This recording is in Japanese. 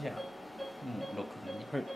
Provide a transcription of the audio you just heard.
じゃあもう録画ねはい。